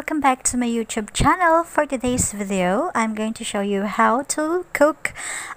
welcome back to my YouTube channel. For today's video, I'm going to show you how to cook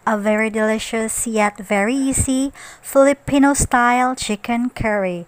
a very delicious yet very easy Filipino style chicken curry.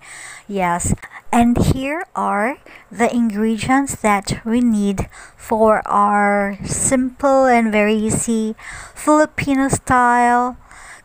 Yes, and here are the ingredients that we need for our simple and very easy Filipino style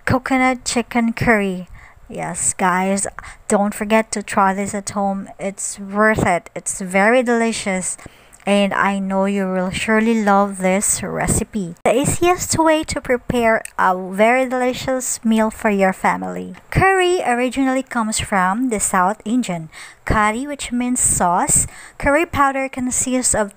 coconut chicken curry. Yes, guys, don't forget to try this at home. It's worth it. It's very delicious. And I know you will surely love this recipe. The easiest way to prepare a very delicious meal for your family. Curry originally comes from the South Indian. Curry, which means sauce. Curry powder consists of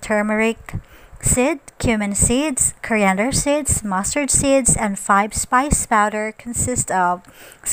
turmeric, seed, cumin seeds, coriander seeds, mustard seeds, and five spice powder consist of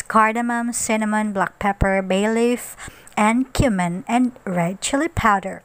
cardamom, cinnamon, black pepper, bay leaf, and cumin, and red chili powder.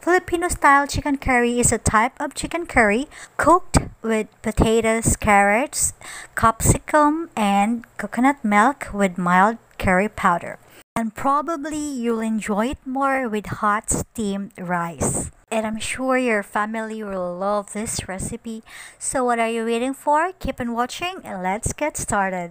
Filipino style chicken curry is a type of chicken curry cooked with potatoes, carrots, capsicum, and coconut milk with mild curry powder. And probably you'll enjoy it more with hot steamed rice and I'm sure your family will love this recipe. So what are you waiting for? Keep on watching and let's get started.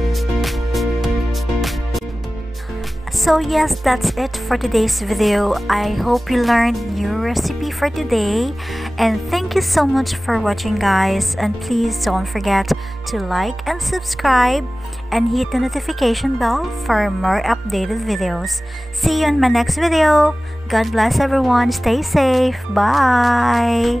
Yes, that's it for today's video. I hope you learned new recipe for today. And thank you so much for watching guys. And please don't forget to like and subscribe and hit the notification bell for more updated videos. See you in my next video. God bless everyone. Stay safe. Bye.